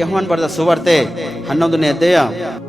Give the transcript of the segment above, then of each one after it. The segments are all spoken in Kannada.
ಯಹೋವನ್ ಬರೆದ ಸುವಾರ್ತೆ ಹನ್ನೊಂದನೇ ಅಧ್ಯಾಯ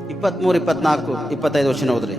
ಇಪ್ಪತ್ಮೂರು ಇಪ್ಪತ್ನಾಲ್ಕು ಇಪ್ಪತ್ತೈದು ವರ್ಷ ನೋಡ್ರಿ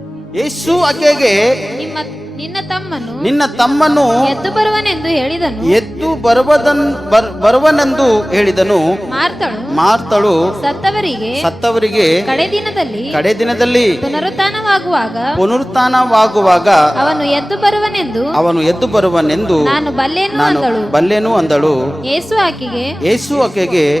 ಯೇಸು ಆಕೆಗೆ ನಿಮ್ಮ ನಿನ್ನ ತಮ್ಮನು ನಿನ್ನ ತಮ್ಮನು ಎದ್ದು ಬರುವನೆಂದು ಹೇಳಿದನು. ಎದ್ದು ಬರುವದನ್ ಬರುವನೆಂದು ಹೇಳಿದನು. ಮಾರ್ತಳು. ಮಾರ್ತಳು. ಸತ್ತವರಿಗೆ ಸತ್ತವರಿಗೆ ಕಡೆ ದಿನದಲ್ಲಿ ಕಡೆ ದಿನದಲ್ಲಿ ಪುನರುತ್ಥಾನವಾಗುವಾಗ ಪುನರುತ್ಥಾನವಾಗುವಾಗ ಅವನು ಎದ್ದು ಬರುವನೆಂದು ಅವನು ಎದ್ದು ಬರುವನೆಂದು ನಾನು ಬಲ್ಲೆನು ನಾನು ಅಂದಳು. ಬಲ್ಲೆನು ಅಂದಳು. ಏಸು ಆಕೆಗೆ ಯೇಸು ಆಕೆಗೆ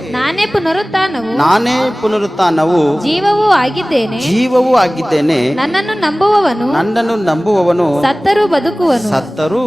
ನಾನೇ ಪುನರುತ್ಥಾನವು. ನಾನೇ ಪುನರುತ್ಥಾನವು. ಜೀವವೂ ಆಗಿದ್ದೇನೆ. ಜೀವವೂ ಆಗಿದ್ದೇನೆ. ನನ್ನನ್ನು ನಂಬುವವನು. ನನ್ನನ್ನು ನಂಬುವವನು. ಸತ್ತರೂ ಬದುಕುವನು. ಸತ್ತರು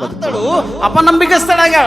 ಬದುಕಳು ಅಪನಂಬಿಕಸ್ಥಳಾಗ್ಯಾಳ.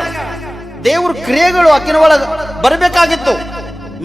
ದೇವ್ರ ಕ್ರಿಯೆಗಳು ಅಕ್ಕಿನ ಒಳಗ ಬರಬೇಕಾಗಿತ್ತು.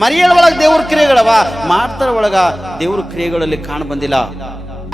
ಮರಿಯಳ ಒಳಗ ದೇವ್ರ ಕ್ರಿಯೆಗಳವ ಮಾಡ್ತಾರ ಒಳಗ ದೇವ್ರ ಕ್ರಿಯೆಗಳಲ್ಲಿ ಕಾಣ ಬಂದಿಲ್ಲ.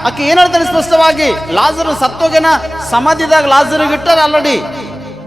ಆಕೆ ಏನ್ ಹೇಳ್ತಾನೆ ಸ್ಪಷ್ಟವಾಗಿ? ಲಾಜರು ಸತ್ತೋಗೆನ ಸಮಾಧಿದಾಗ ಲಾಜರಿಗೆ ಇಟ್ಟಾರ ಆಲ್ರೆಡಿ.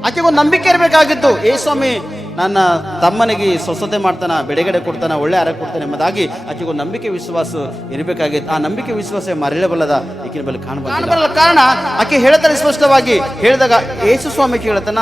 ಆಕೆಗೊಂದು ನಂಬಿಕೆ ಇರಬೇಕಾಗಿತ್ತು. ಏ ಸ್ವಾಮಿ ನನ್ನ ತಮ್ಮನಿಗೆ ಸ್ವಸ್ಥತೆ ಮಾಡ್ತಾನೆ, ಬಿಡುಗಡೆ ಕೊಡ್ತಾನೆ, ಒಳ್ಳೆ ಆರೋಗ್ಯ ಕೊಡ್ತಾನೆ ಎಂಬುದಾಗಿ ಆಕೆಗೆ ನಂಬಿಕೆ ವಿಶ್ವಾಸ ಇರಬೇಕಾಗಿತ್ತು. ಆ ನಂಬಿಕೆ ವಿಶ್ವಾಸ ಮರಳಬಲ್ಲದ ಈಕಿನ ಬಳಿ ಕಾಣಬಲ್ಲ ಕಾರಣ ಆಕೆ ಹೇಳ್ತಾರೆ ಸ್ಪಷ್ಟವಾಗಿ, ಹೇಳಿದಾಗ ಯೇಸು ಸ್ವಾಮಿ ಕೇಳ್ತಾನ,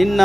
ನಿನ್ನ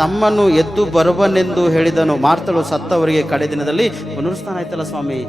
ತಮ್ಮನು ಎದ್ದು ಬರುವನೆಂದು ಹೇಳಿದನು, ಮಾರ್ತಳು ಸತ್ತವರಿಗೆ ಕಡೆ ದಿನದಲ್ಲಿ ಪುನರುಸ್ಥಾನ ಆಯ್ತಲ್ಲ ಸ್ವಾಮಿ?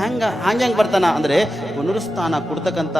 ಹ್ಯಾಂಗ ಹಂಗೆ ಹೆಂಗೆ ಬರ್ತಾನ? ಅಂದ್ರೆ ಪುನರುಸ್ಥಾನ ಕೊಡ್ತಕ್ಕಂಥ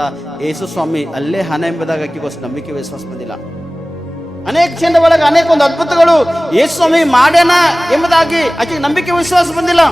ಯೇಸು ಸ್ವಾಮಿ ಅಲ್ಲೇ ಹಣ ಎಂಬುದಾಗ ಆಕೆಗೋಸ್ ನಂಬಿಕೆ ವಿಶ್ವಾಸ ಬಂದಿಲ್ಲ. ಅನೇಕ ಜನರ ಒಳಗೆ ಅನೇಕ ಒಂದು ಅದ್ಭುತಗಳು ಯೇಸು ಸ್ವಾಮಿ ಮಾಡ್ಯಾನ ಎಂಬುದಾಗಿ ಆಕೆಗೆ ನಂಬಿಕೆ ವಿಶ್ವಾಸ ಬಂದಿಲ್ಲ.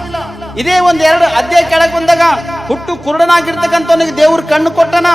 ಇದೇ ಒಂದು ಎರಡು ಅಧ್ಯಾಯ ಕೆಳಗೆ ಬಂದಾಗ ಹುಟ್ಟು ಕುರುಡನಾಗಿರ್ತಕ್ಕಂಥವನಿಗೆ ದೇವ್ರ ಕಣ್ಣು ಕೊಟ್ಟನ,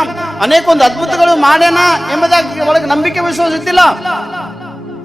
ಅನೇಕ ಒಂದು ಅದ್ಭುತಗಳು ಮಾಡ್ಯಾನ ಎಂಬುದಾಗಿ ಒಳಗೆ ನಂಬಿಕೆ ವಿಶ್ವಾಸ ಇದ್ದಿಲ್ಲ.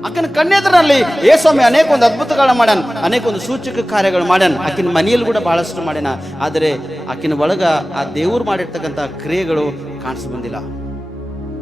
ಆಕಿನ ಕಣ್ಣೆದರಲ್ಲಿ ಸ್ವಾಮಿ ಅನೇಕ ಒಂದು ಅದ್ಭುತಗಳನ್ನ ಮಾಡ್ಯಾನ, ಅನೇಕ ಒಂದು ಸೂಚಕ ಕಾರ್ಯಗಳು ಮಾಡ್ಯಾನ. ಆಕಿನ ಮನೆಯಲ್ಲಿ ಕೂಡ ಬಹಳಷ್ಟು ಮಾಡ್ಯಾನ, ಆದರೆ ಆಕಿನ ಒಳಗ ಆ ದೇವ್ರು ಮಾಡಿರ್ತಕ್ಕಂಥ ಕ್ರಿಯೆಗಳು ಕಾಣಿಸ್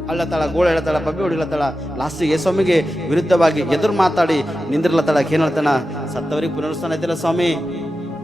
ಗೋಳು ಗೋಳ ಹೇಳ್ತಾಳ ಪಬ್ಬಿ ಹೊಡಿಲತ್ತಳ ಲಾಸ್ಟಿಗೆ ಸ್ವಾಮಿಗೆ ವಿರುದ್ಧವಾಗಿ ಎದುರು ಮಾತಾಡಿ ನಿಂದಿರ್ಲತ್ತಳ ಏನ್ ಹೇಳ್ತಾನ ಸತ್ತವರಿಗೆ ಪುನರ್ಸ್ಥಾನ ಐತಿಲ್ಲ ಸ್ವಾಮಿ.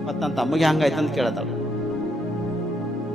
ಮತ್ತ ನನ್ನ ತಮ್ಮಗೆ ಹಂಗಾಯ್ತು ಅಂತ ಕೇಳತ್ತಾಳ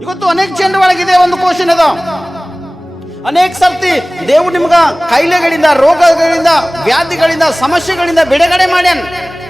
ಇವತ್ತು ಅನೇಕ ಜನರ ಒಳಗಿದೆ ಒಂದು ಕ್ವಶನ್ ಅದ ಅನೇಕ ಸರ್ತಿ ದೇವು ನಿಮ್ಗ ಕಾಯಿಲೆಗಳಿಂದ ರೋಗಗಳಿಂದ, ವ್ಯಾಧಿಗಳಿಂದ, ಸಮಸ್ಯೆಗಳಿಂದ ಬಿಡುಗಡೆ ಮಾಡ್ಯಾನ.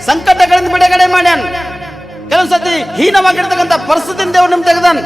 ಸಂಕಟಗಳಿಂದ ಬಿಡುಗಡೆ ಮಾಡ್ಯಾನ. ಕೆಲವೊಂದ್ಸತಿ ಹೀನವಾಗಿರ್ತಕ್ಕಂಥ ಪರಿಸ್ಥಿತಿಯಿಂದ ದೇವ್ರು ನಿಮ್ ತೆಗೆದಾನ್.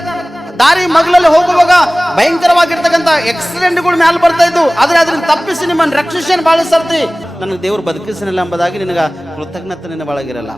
ದಾರಿ ಮಗ್ಲಲ್ಲಿ ಹೋಗುವಾಗ ಭಯಂಕರವಾಗಿರ್ತಕ್ಕಂಥ ಆಕ್ಸಿಡೆಂಟ್ಗಳು ಮ್ಯಾಲ ಬರ್ತಾ ಇದ್ದು ಆದರೆ ಅದರಿಂದ ತಪ್ಪಿಸಿ ನಿಮ್ಮನ್ನು ರಕ್ಷಿಸನ್ ಭಾಳ ಸರ್ತಿ. ನನಗೆ ದೇವ್ರು ಬದುಕಿಸನಿಲ್ಲ ಎಂಬುದಾಗಿ ನಿನಗೆ ಕೃತಜ್ಞತೆ ನಿನ್ನ ಒಳಗಿರಲ್ಲ.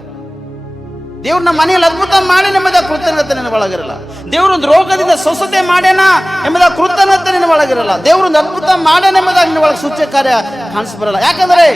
ದೇವ್ರು ನಮ್ಮ ಮನೆಯಲ್ಲಿ ಅದ್ಭುತ ಮಾಡಿ ನಿಮ್ಮದ ಕೃತಜ್ಞತೆ ನಿನ್ನ ಒಳಗಿರಲ್ಲ. ದೇವ್ರೊಂದು ರೋಗದಿಂದ ಸ್ವಸ್ಥತೆ ಮಾಡೇನ ಎಂಬುದ ಕೃತಜ್ಞತೆ ನಿನ್ನ ಒಳಗಿರಲ್ಲ. ದೇವ್ರೊಂದು ಅದ್ಭುತ ಮಾಡ್ಯಾನ ಎಂಬುದಾಗಿ ನಿನ್ನ ಒಳಗೆ ಸೂಚ್ಯ ಕಾರ್ಯ ಕಾಣಿಸ್ಬರಲ್ಲ ಯಾಕಂದ್ರೆ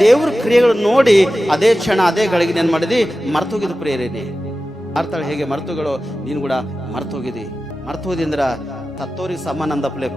ದೇವ್ರ ಕ್ರಿಯೆಗಳು ನೋಡಿ ಅದೇ ಕ್ಷಣ ಅದೇ ಗಳಿಗೆ ಏನು ಮಾಡಿದಿ ಮರ್ತೋಗಿದ್ದು ಪ್ರೇರೇನೆ. ಅರ್ಥಗಳು ಹೇಗೆ ಮರ್ತುಗಳು ನೀನು ಕೂಡ ಮರ್ತೋಗಿದಿ. ಮರ್ತೋದಿ ಅಂದ್ರ ತತ್ತೋರಿಗೆ ಸಮಾನಂದಪ್ಲೆ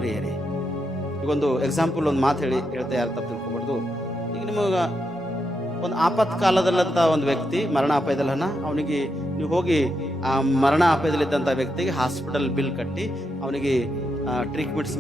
ಈಗ ಒಂದು ಎಕ್ಸಾಂಪಲ್ ಒಂದು ಮಾತು ಹೇಳಿ ಹೇಳ್ತಾ ಯಾರು ತಪ್ಪು ತಿಳ್ಕೊಬಾರ್ದು. ಈಗ ನಿಮಗೆ ಒಂದು ಆಪತ್ ಕಾಲದಲ್ಲಂತ ಒಂದು ವ್ಯಕ್ತಿ ಮರಣ ಅಪಾಯದಲ್ಲನ ಅವನಿಗೆ ನೀವು ಹೋಗಿ ಆ ಮರಣ ಅಪಾಯದಲ್ಲಿದ್ದಂಥ ವ್ಯಕ್ತಿಗೆ ಹಾಸ್ಪಿಟಲ್ ಬಿಲ್ ಕಟ್ಟಿ, ಅವನಿಗೆ ಟ್ರೀಟ್ಮೆಂಟ್ಸ್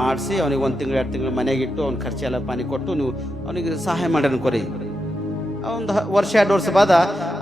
ಮಾಡಿಸಿ, ಅವನಿಗೆ ಒಂದು ತಿಂಗಳು, ಎರಡು ತಿಂಗಳು ಮನೆಗೆ ಇಟ್ಟು ಅವ್ನ ಖರ್ಚೆಲ್ಲ ಪಾನಿ ಕೊಟ್ಟು ನೀವು ಅವನಿಗೆ ಸಹಾಯ ಮಾಡಿ ಅನ್ಕೊರಿ ಒಂದು ವರ್ಷ, ಎರಡು ವರ್ಷ ಬಾದ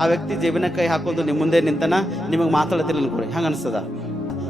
ಆ ವ್ಯಕ್ತಿ ಜೇಬಿನ ಕೈ ಹಾಕೊಂಡು ನಿಮ್ಮ ಮುಂದೆ ನಿಂತನ ನಿಮಗೆ ಮಾತಾಡ್ತಿಲ್ಲ ಅನ್ಕೊರಿ ಹಂಗೆ ಅನಿಸ್ತದ?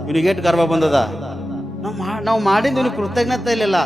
ಇವ್ನಿಗೆ ಎಷ್ಟು ಗರ್ವ ಬಂದದ. ನಾವು ಮಾ ನಾವು ಮಾಡಿದ ಇವನಿಗೆ ಕೃತಜ್ಞತೆ ಇಲ್ಲ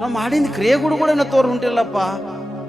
ನಾವು ಮಾಡಿದ ಕ್ರಿಯೆಗಳು ಕೂಡ ಏನೋ ತೋರ್ ಹೊಂಟಿಲ್ಲಪ್ಪ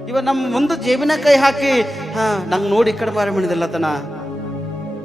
ಇವ ನಮ್ಮ ಮುಂದೆ ಜೇಬಿನ ಕೈ ಹಾಕಿ, ಹಾಂ, ನಂಗೆ ನೋಡಿ ಈ ಕಡೆ ಬಾರಿ ಮಾಡಿದಿಲ್ಲ ತನ.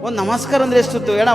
ಒಂದು ನಮಸ್ಕಾರ ಅಂದ್ರೆ ಎಷ್ಟಿತ್ತು? ಏನ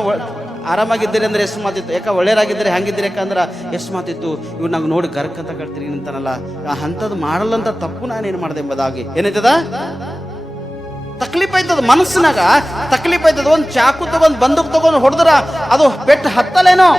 ಆರಾಮಾಗಿದ್ದೀರಿ ಅಂದ್ರೆ ಎಷ್ಟು ಮಾತಿತ್ತು? ಯಾಕ ಒಳ್ಳೆಯರಾಗಿದ್ದರೆ, ಹಂಗಿದ್ದೀರಿ ಯಾಕಂದ್ರೆ ಎಷ್ಟು ಮಾತಿತ್ತು? ಇವ್ ನಂಗೆ ನೋಡಿ ಗರ್ಕಂತ ಕಳ್ತೀರಿ ಅಂತಾನಲ್ಲ. ಅಂಥದ್ದು ಮಾಡಲ್ಲಂತ ತಪ್ಪು ನಾನೇನು ಮಾಡಿದೆ ಎಂಬುದಾಗಿ. ಏನೈತದ? ತಕ್ಲೀಫ್ ಆಯ್ತದ ಮನಸ್ಸಿನಾಗ? ತಕ್ಲೀಫ್ ಆಯ್ತದ ಒಂದು ಚಾಕು ತಗೊಂಡು ಬಂದೂಕ್ ತಗೊಂಡು ಹೊಡೆದ್ರ ಅದು ಪೆಟ್ಟು ಹತ್ತಲೇನೋ?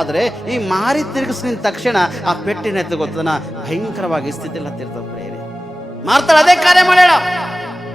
ಆದರೆ ಈ ಮಾರಿ ತಿರುಗಿಸಿದ ತಕ್ಷಣ ಆ ಪೆಟ್ಟಿನ ಗೊತ್ತದನ? ಭಯಂಕರವಾಗಿ ಸ್ಥಿತಿಯಲ್ಲಿ ಹತ್ತಿರ್ತದ ಪ್ರೇರಿ ಮಾಡ್ತಾಳ ಅದೇ ಕಾರ್ಯ ಮಾಡ್ಯಾಳ.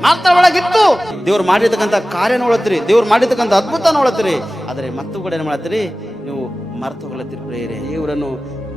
ಮಾಡ್ತಾಳ ಒಳಗಿತ್ತು ದೇವ್ರು ಮಾಡಿರ್ತಕ್ಕಂಥ ಕಾರ್ಯ ನೋಡತ್ತೀರಿ, ದೇವ್ರು ಮಾಡಿರ್ತಕ್ಕಂಥ ಅದ್ಭುತ ನೋಡತ್ರಿ ಆದರೆ ಮತ್ತೂ ಕೂಡ ಏನು ಮಾಡತ್ತೀರಿ ನೀವು ಮರ್ತು ಹೋಗ್ಲತ್ತೀರಿ ಪ್ರೇರೆ ದೇವರನ್ನು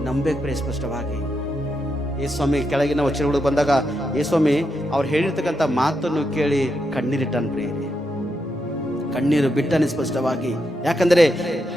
ನಂಬೇಕು ಪ್ರೇ ಸ್ಪಷ್ಟವಾಗಿ. ಈ ಸ್ವಾಮಿ ಕೆಳಗಿನ ವಚನಗಳು ಬಂದಾಗ ಈ ಸ್ವಾಮಿ ಅವ್ರು ಹೇಳಿರ್ತಕ್ಕಂಥ ಮಾತನ್ನು ಕೇಳಿ ಕಣ್ಣೀರಿಟ್ಟನ್ ಪ್ರಿಯರೇ ಕಣ್ಣೀರು ಬಿಟ್ಟನೆ ಸ್ಪಷ್ಟವಾಗಿ. ಯಾಕಂದ್ರೆ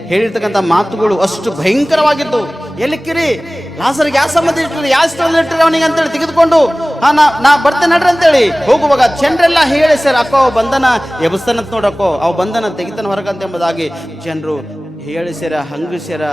ಹೇಳಿರ್ತಕ್ಕಂಥ ಮಾತುಗಳು ಅಷ್ಟು ಭಯಂಕರವಾಗಿತ್ತು ಎಲ್ಲಿಕ್ಕಿರಿ? ರಾಸರಿಗೆ ಯಾವ ಸಂಬಂಧ ಇಟ್ಟಿರಿ ಯಾವ ಸ್ಥಳದಲ್ಲಿ ಇಟ್ಟಿರಿ ಅವನಿಗೆ ಅಂತೇಳಿ ತೆಗೆದುಕೊಂಡು, ಹಾ, ನಾ ನಾ ಬರ್ತೇನೆ ನಡ್ರಿ ಅಂತೇಳಿ. ಹೋಗುವಾಗ ಜನರೆಲ್ಲ ಹೇಳಿ, ಸರ್, ಅಕ್ಕೋ ಬಂಧನ ಎಬ್ಸ್ತಾನಂತ ನೋಡಕ್ಕೋ ಅವ ಬಂಧನ ತೆಗಿತಾನ ಹೊರಗಂತ ಎಂಬುದಾಗಿ ಜನರು ಹೇಳಿ ಸೇರ ಹಂಗು ಸೇರ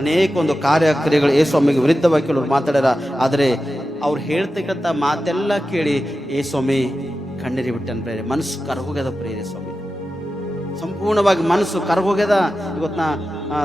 ಅನೇಕ ಒಂದು ಕಾರ್ಯಕ್ರಿಯೆಗಳು ಏ ಸ್ವಾಮಿಗೆ ವಿರುದ್ಧವಾಗಿ ಕೆಲವರು ಮಾತಾಡ್ಯಾರ. ಆದರೆ ಅವ್ರು ಹೇಳ್ತಕ್ಕಂಥ ಮಾತೆಲ್ಲ ಕೇಳಿ ಏ ಸ್ವಾಮಿ ಕಣ್ಣೀರಿ ಬಿಟ್ಟನ್ ಪ್ರೇರೆ, ಮನಸ್ಸು ಕರಗೋಗ್ಯದ ಪ್ರೇರೆ ಸ್ವಾಮಿ ಸಂಪೂರ್ಣವಾಗಿ ಮನಸ್ಸು ಕರಗೋಗ್ಯದ. ಇವತ್ತು ನಾ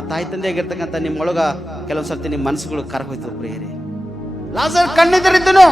ತಾಯಿ ತಂದೆ ಆಗಿರ್ತಕ್ಕಂಥ ನಿಮ್ಮೊಳಗ ಕೆಲವು ಸರ್ತಿ ನಿಮ್ಮ ಮನಸ್ಸುಗಳು ಕರಗೋಯ್ತದ ಪ್ರೇರೆ. ಲಾಸರ್ ಕಣ್ಣೆದುರಿದ್ದನು,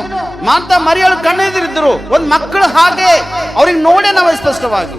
ಮಾತಾ ಮರಿಯಳು ಕಣ್ಣೆದುರಿದ್ದರು. ಒಂದು ಮಕ್ಕಳು ಹಾಗೆ, ಅವ್ರಿಗೆ ನೋಡೇ ನಾವು ಸ್ಪಷ್ಟವಾಗಿ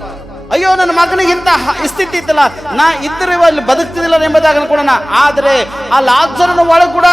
ಅಯ್ಯೋ, ನನ್ನ ಮಗನಿಗೆ ಇಂಥ ಸ್ಥಿತಿ ಇತ್ತಲ್ಲ. ನಾ ಇದ್ದರೆ ಅಲ್ಲಿ ಬದುಕ್ತಿದ್ದಿಲ್ಲ ಎಂಬುದಾಗಿ ಅನ್ಕೊಳ್ಳೋಣ ಆದರೆ ಆ ಲಾಜರನ ಒಳಗೆ ಕೂಡ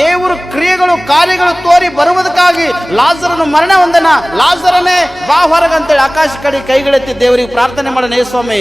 ದೇವರ ಕ್ರಿಯೆಗಳು, ಕಾರ್ಯಗಳು ತೋರಿ ಬರುವುದಕ್ಕಾಗಿ ಲಾಜರನು ಮರಣ ಹೊಂದನ. ಲಾಜರನೇ ಬಾ ಹೊರಗಂತೇಳಿ ಆಕಾಶ ಕಡೆ ಕೈಗಳೆತ್ತಿ ದೇವರಿಗೆ ಪ್ರಾರ್ಥನೆ ಮಾಡೋಣ. ಸ್ವಾಮಿ,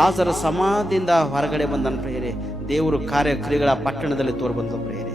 ಲಾಜರ ಸಮಾಧಿಯಿಂದ ಹೊರಗಡೆ ಬಂದನ ಪ್ರೇರೆ ದೇವರು ಕಾರ್ಯ ಕ್ರಿಯೆಗಳ ಪಟ್ಟಣದಲ್ಲಿ ತೋರಿ ಬಂದ ಪ್ರೇರೆ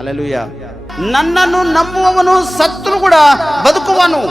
ಅಲ್ಲೆಲುಯ್ಯ ನನ್ನನ್ನು ನಂಬುವವನು ಸತ್ರು ಕೂಡ ಬದುಕುವನು.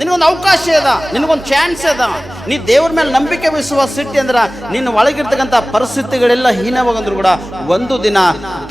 ನಿನಗೊಂದು ಅವಕಾಶ ಅದ, ನಿನಗೊಂದು ಚಾನ್ಸ್ ಅದ. ನೀ ದೇವ್ರ ಮೇಲೆ ನಂಬಿಕೆ ವಿಶ್ವಾಸ ಸಿಟ್ಟಿ ಅಂದ್ರೆ ನಿನ್ನ ಒಳಗಿರ್ತಕ್ಕಂಥ ಪರಿಸ್ಥಿತಿಗಳೆಲ್ಲ ಹೀನವಾಗಂದ್ರು ಕೂಡ ಒಂದು ದಿನ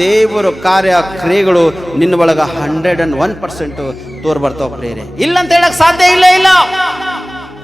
ದೇವರ ಕಾರ್ಯ ಕ್ರಿಯೆಗಳು ನಿನ್ನ ಒಳಗೆ ಹಂಡ್ರೆಡ್ ಅಂಡ್ ಒನ್ ಪರ್ಸೆಂಟ್ ತೋರ್ ಬರ್ತಾವ ಪ್ರೇರೆ ಇಲ್ಲ ಅಂತ ಹೇಳಕ್ ಸಾಧ್ಯ ಇಲ್ಲ ಇಲ್ಲ.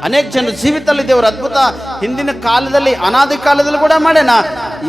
ಅನೇಕ ಜನ ಜೀವಿತದಲ್ಲಿ ದೇವರು ಅದ್ಭುತ ಹಿಂದಿನ ಕಾಲದಲ್ಲಿ, ಅನಾದಿ ಕಾಲದಲ್ಲಿ ಕೂಡ ಮಾಡ್ಯಾನ.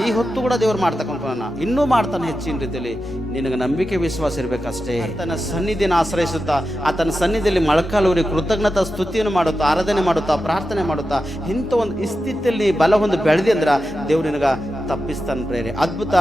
ಈ ಹೊತ್ತು ಕೂಡ ದೇವರು ಮಾಡ್ತಕ್ಕಂಥ ಇನ್ನೂ ಮಾಡ್ತಾನೆ ಹೆಚ್ಚಿನ ರೀತಿಯಲ್ಲಿ. ನಿನಗೆ ನಂಬಿಕೆ, ವಿಶ್ವಾಸ ಇರಬೇಕಷ್ಟೇ. ತನ್ನ ಸನ್ನಿಧಿನ ಆಶ್ರಯಿಸುತ್ತಾ, ಆತನ ಸನ್ನಿಧಿಯಲ್ಲಿ ಮೊಳಕಾಲೂರಿ ಕೃತಜ್ಞತಾ ಸ್ತುತಿಯನ್ನು ಮಾಡುತ್ತಾ, ಆರಾಧನೆ ಮಾಡುತ್ತಾ, ಪ್ರಾರ್ಥನೆ ಮಾಡುತ್ತಾ, ಇಂಥ ಒಂದು ಸ್ಥಿತಿಯಲ್ಲಿ ಬಲ ಒಂದು ಬೆಳೆದಿ ಅಂದ್ರೆ ದೇವ್ರು ನಿನಗ ತಪ್ಪಿಸ್ತಾನೆ ಪ್ರೇರೆ. ಅದ್ಭುತ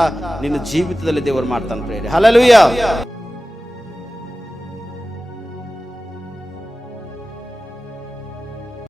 ನಿನ್ನ ಜೀವಿತದಲ್ಲಿ ದೇವರು ಮಾಡ್ತಾನೆ ಪ್ರೇರೆ. ಹಲಲುಯ್ಯ